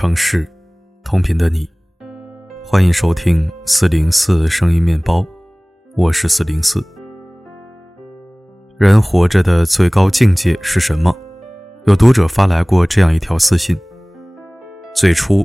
城市，同频的你，欢迎收听四零四声音面包，我是四零四。人活着的最高境界是什么？有读者发来过这样一条私信。最初，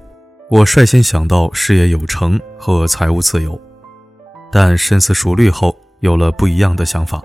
我率先想到事业有成和财务自由，但深思熟虑后，有了不一样的想法。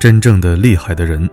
真正的厉害的人，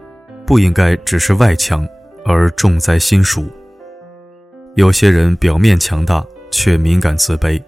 不应该只是外强，而重在心熟。有些人表面强大，却敏感自卑，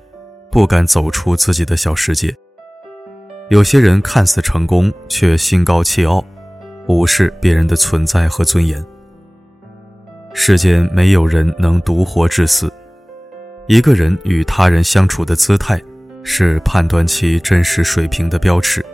不敢走出自己的小世界；有些人看似成功，却心高气傲，无视别人的存在和尊严。世间没有人能独活至死，一个人与他人相处的姿态，是判断其真实水平的标尺。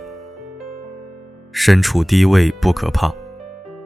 身处低位不可怕，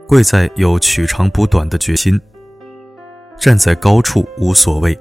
贵在有取长补短的决心。站在高处无所谓，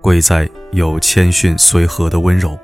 贵在有谦逊随和的温柔。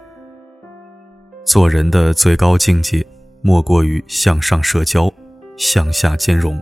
做人的最高境界，莫过于向上社交，向下兼容。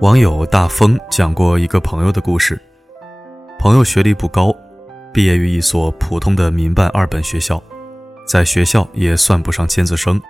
网友大风讲过一个朋友的故事。朋友学历不高，毕业于一所普通的民办二本学校，在学校也算不上尖子生。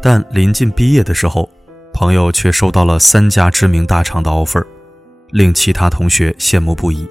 但临近毕业的时候，朋友却收到了三家知名大厂的 offer，令其他同学羡慕不已。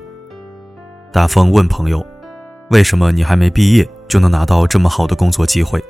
大风问朋友：“为什么你还没毕业就能拿到这么好的工作机会？”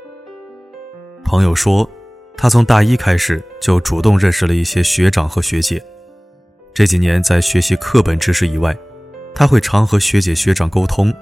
朋友说：“他从大一开始就主动认识了一些学长和学姐，这几年在学习课本知识以外，他会常和学姐学长沟通，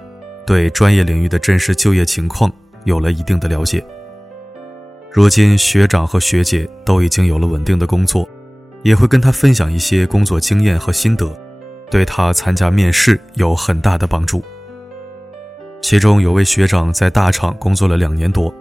对专业领域的真实就业情况有了一定的了解。”如今学长和学姐都已经有了稳定的工作，也会跟他分享一些工作经验和心得，对他参加面试有很大的帮助。其中有位学长在大厂工作了两年多，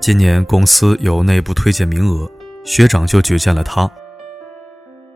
今年公司有内部推荐名额，学长就举荐了他。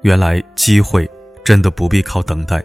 原来机会真的不必靠等待，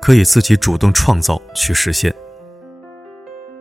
可以自己主动创造去实现。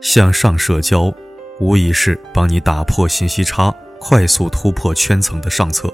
向上社交。无疑是帮你打破信息差、快速突破圈层的上策。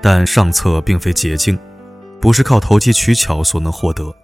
但上策并非捷径，不是靠投机取巧所能获得，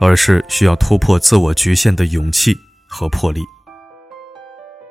而是需要突破自我局限的勇气和魄力。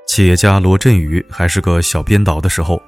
企业家罗振宇还是个小编导的时候，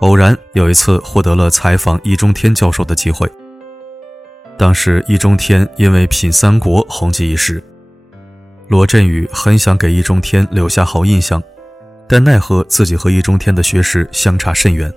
偶然有一次获得了采访易中天教授的机会。当时易中天因为品三国红极一时。罗振宇很想给易中天留下好印象，但奈何自己和易中天的学识相差甚远。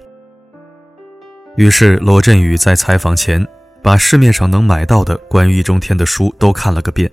于是罗振宇在采访前把市面上能买到的关于易中天的书都看了个遍。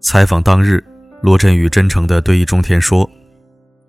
采访当日，罗振宇真诚地对易中天说：“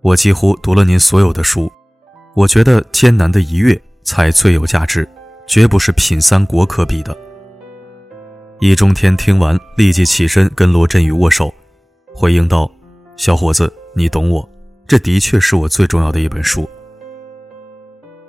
我几乎读了您所有的书，我觉得艰难的一跃才最有价值，绝不是品三国可比的。”易中天听完，立即起身跟罗振宇握手，回应道：“小伙子，你懂我，这的确是我最重要的一本书。”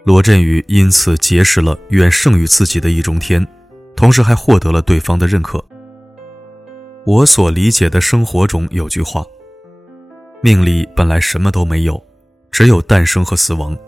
罗振宇因此结识了远胜于自己的易中天，同时还获得了对方的认可。我所理解的生活中有句话：“命里本来什么都没有，只有诞生和死亡，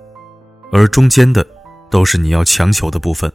而中间的都是你要强求的部分。”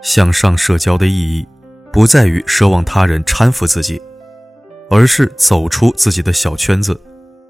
向上社交的意义。不在于奢望他人搀扶自己，而是走出自己的小圈子，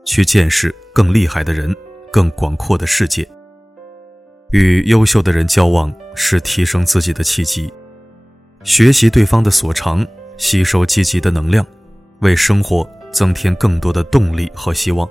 去见识更厉害的人、更广阔的世界。与优秀的人交往是提升自己的契机，学习对方的所长，吸收积极的能量，为生活增添更多的动力和希望。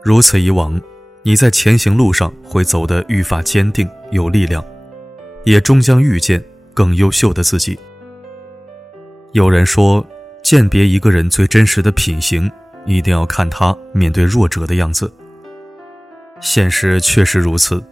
如此以往，你在前行路上会走得愈发坚定有力量，也终将遇见更优秀的自己。有人说，鉴别一个人最真实的品行，一定要看他面对弱者的样子。现实确实如此，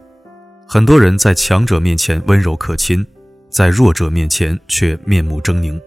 很多人在强者面前温柔可亲，在弱者面前却面目狰狞。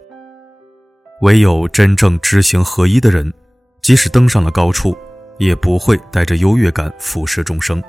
唯有真正知行合一的人，即使登上了高处，也不会带着优越感俯视众生。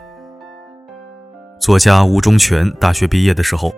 作家吴忠全大学毕业的时候，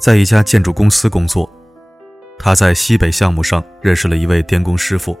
在一家建筑公司工作。他在西北项目上认识了一位电工师傅，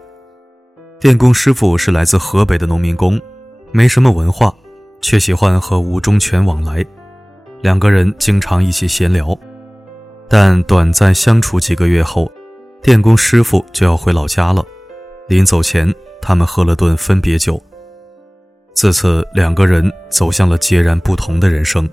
电工师傅是来自河北的农民工，没什么文化，却喜欢和吴忠全往来。两个人经常一起闲聊。但短暂相处几个月后，电工师傅就要回老家了。临走前，他们喝了顿分别酒。自此，两个人走向了截然不同的人生。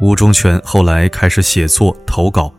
吴忠全后来开始写作投稿，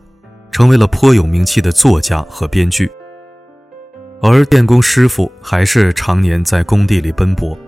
成为了颇有名气的作家和编剧。而电工师傅还是常年在工地里奔波，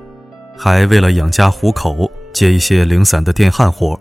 还为了养家糊口接一些零散的电焊活，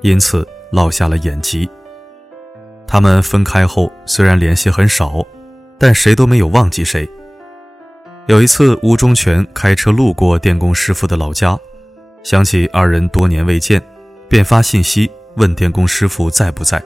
因此落下了眼疾。他们分开后虽然联系很少，但谁都没有忘记谁。有一次，吴忠全开车路过电工师傅的老家，想起二人多年未见，便发信息问电工师傅在不在。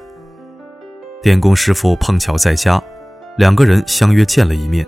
电工师傅碰巧在家，两个人相约见了一面。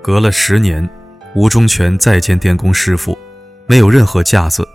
隔了十年，吴忠全再见电工师傅，没有任何架子，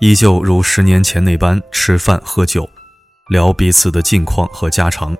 依旧如十年前那般吃饭喝酒，聊彼此的近况和家常。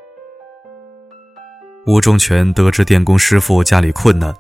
吴忠全得知电工师傅家里困难。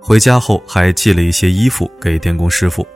回家后还寄了一些衣服给电工师傅，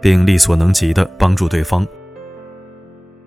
并力所能及地帮助对方。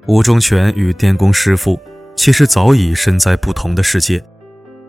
吴忠全与电工师傅其实早已身在不同的世界，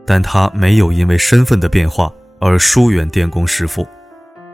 但他没有因为身份的变化而疏远电工师傅，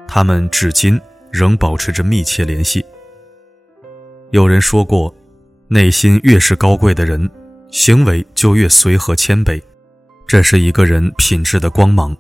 他们至今仍保持着密切联系。有人说过，内心越是高贵的人，行为就越随和谦卑，这是一个人品质的光芒。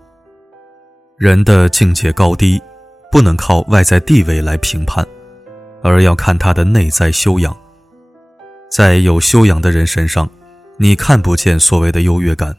人的境界高低，不能靠外在地位来评判，而要看他的内在修养。在有修养的人身上，你看不见所谓的优越感，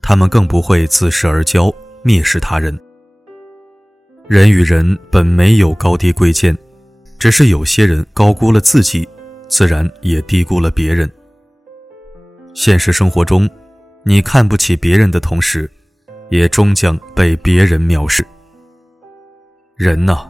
他们更不会自视而骄，蔑视他人。人与人本没有高低贵贱，只是有些人高估了自己，自然也低估了别人。现实生活中，你看不起别人的同时，也终将被别人藐视。人呐，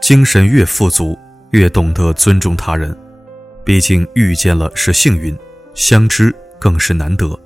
精神越富足，越懂得尊重他人。毕竟遇见了是幸运，相知更是难得。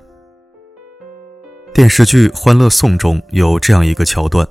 电视剧《欢乐颂》中有这样一个桥段：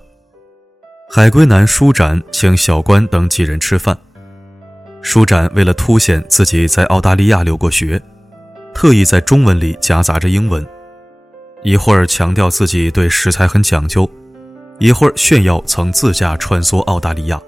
海归男舒展请小关等几人吃饭，舒展为了凸显自己在澳大利亚留过学，特意在中文里夹杂着英文。一会儿强调自己对食材很讲究，一会儿炫耀曾自驾穿梭澳大利亚。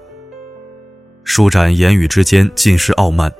舒展言语之间尽是傲慢，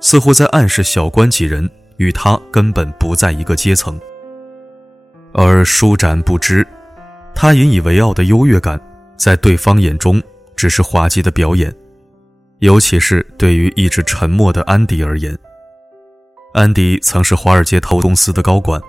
似乎在暗示小关几人与他根本不在一个阶层。而舒展不知，他引以为傲的优越感，在对方眼中只是滑稽的表演。尤其是对于一直沉默的安迪而言，安迪曾是华尔街投公司的高管。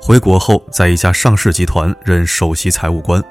回国后，在一家上市集团任首席财务官。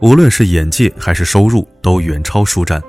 无论是眼界还是收入，都远超舒展。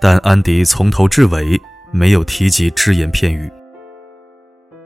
但安迪从头至尾没有提及只言片语。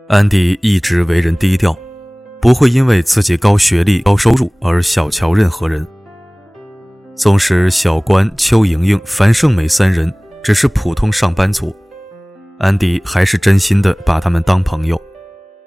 安迪一直为人低调，不会因为自己高学历、高收入而小瞧任何人。纵使小关、邱莹莹、樊胜美三人只是普通上班族，安迪还是真心的把他们当朋友。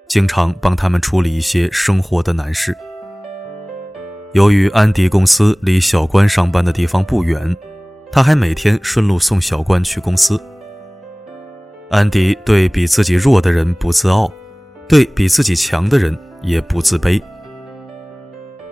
经常帮他们处理一些生活的难事。由于安迪公司离小关上班的地方不远，他还每天顺路送小关去公司。安迪对比自己弱的人不自傲，对比自己强的人也不自卑。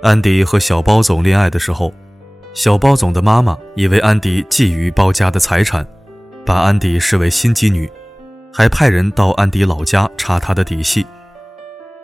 安迪和小包总恋爱的时候，小包总的妈妈以为安迪觊觎包家的财产，把安迪视为心机女，还派人到安迪老家查他的底细。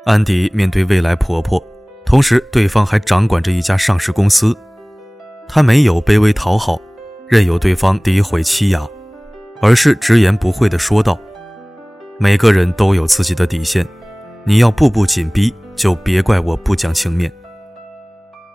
安迪面对未来婆婆，同时对方还掌管着一家上市公司，他没有卑微讨好，任由对方诋毁欺压，而是直言不讳地说道：“每个人都有自己的底线，你要步步紧逼，就别怪我不讲情面。”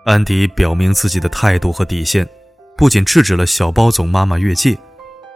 安迪表明自己的态度和底线，不仅制止了小包总妈妈越界，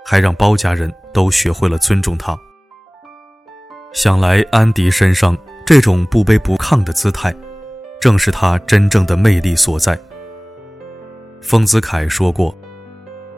还让包家人都学会了尊重他。想来安迪身上。这种不卑不亢的姿态，正是他真正的魅力所在。丰子恺说过：“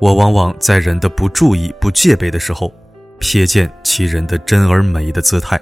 我往往在人的不注意、不戒备的时候，瞥见其人的真而美的姿态。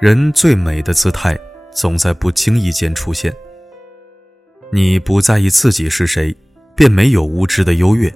人最美的姿态，总在不经意间出现。你不在意自己是谁，便没有无知的优越；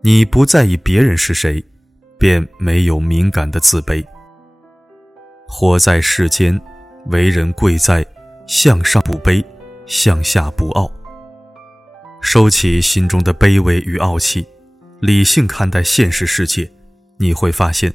你不在意别人是谁，便没有敏感的自卑。活在世间，为人贵在向上不卑，向下不傲。收起心中的卑微与傲气，理性看待现实世界，你会发现，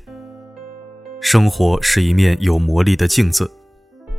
生活是一面有魔力的镜子。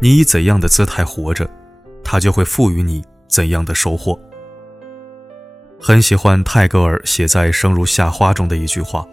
你以怎样的姿态活着，它就会赋予你怎样的收获。很喜欢泰戈尔写在《生如夏花》中的一句话：“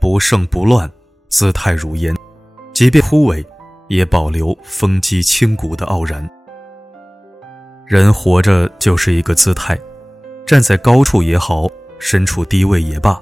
不盛不乱，姿态如烟，即便枯萎，也保留风肌轻骨的傲然。”人活着就是一个姿态，站在高处也好，身处低位也罢，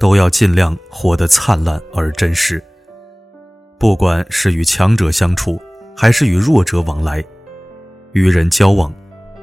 都要尽量活得灿烂而真实。不管是与强者相处，还是与弱者往来，与人交往，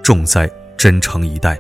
重在真诚以待。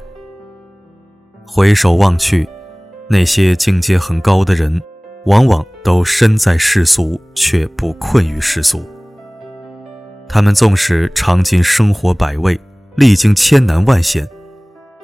回首望去，那些境界很高的人，往往都身在世俗，却不困于世俗。他们纵使尝尽生活百味。历经千难万险，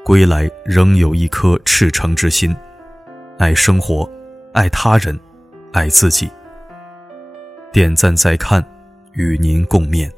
归来仍有一颗赤诚之心，爱生活，爱他人，爱自己。点赞再看，与您共勉。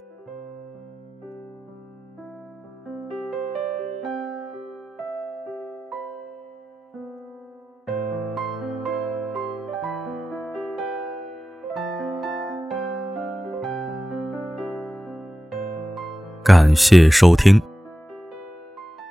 感谢收听。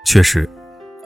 确实，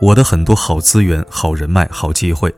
我的很多好资源、好人脉、好机会，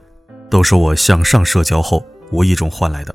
都是我向上社交后无意中换来的。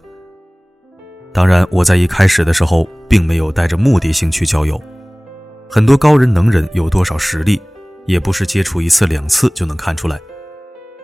当然，我在一开始的时候并没有带着目的性去交友。很多高人能人有多少实力，也不是接触一次两次就能看出来，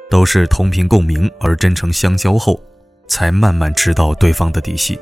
都是同频共鸣而真诚相交后，才慢慢知道对方的底细。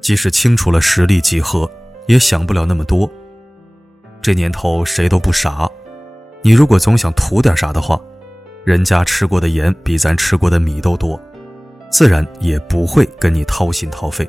即使清楚了实力几何。也想不了那么多。这年头谁都不傻，你如果总想图点啥的话，人家吃过的盐比咱吃过的米都多，自然也不会跟你掏心掏肺。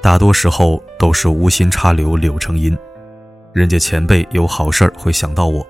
大多时候都是无心插柳柳成荫，人家前辈有好事儿会想到我，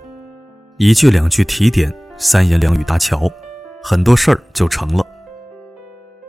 一句两句提点，三言两语搭桥，很多事儿就成了。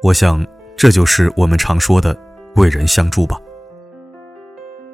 我想这就是我们常说的贵人相助吧。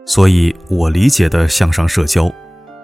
所以，我理解的向上社交，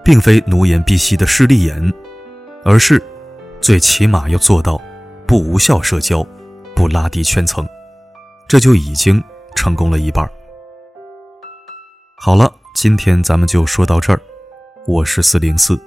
并非奴颜婢膝的势利眼，而是最起码要做到不无效社交，不拉低圈层，这就已经成功了一半。好了，今天咱们就说到这儿。我是四零四，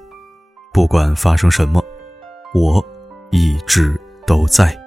不管发生什么，我一直都在。